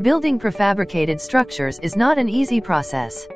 Building prefabricated structures is not an easy process.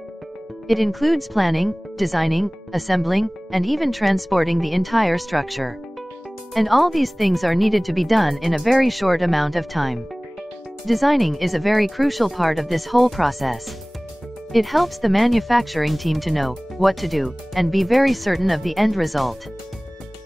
It includes planning, designing, assembling, and even transporting the entire structure. And all these things are needed to be done in a very short amount of time. Designing is a very crucial part of this whole process. It helps the manufacturing team to know what to do and be very certain of the end result.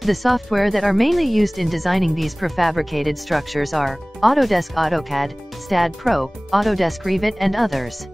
The software that are mainly used in designing these prefabricated structures are Autodesk AutoCAD, STAAD Pro, Autodesk Revit and others.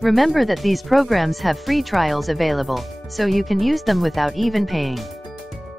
Remember that these programs have free trials available, so you can use them without even paying.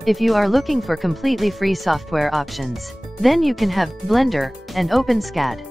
If you are looking for completely free software options, then you can have Blender and OpenSCAD.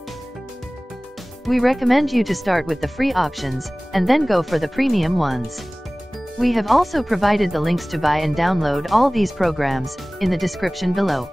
We recommend you to start with the free options, and then go for the premium ones. We have also provided the links to buy and download all these programs, in the description below.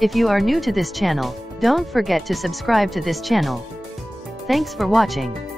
If you are new to this channel, don't forget to subscribe to this channel. Thanks for watching.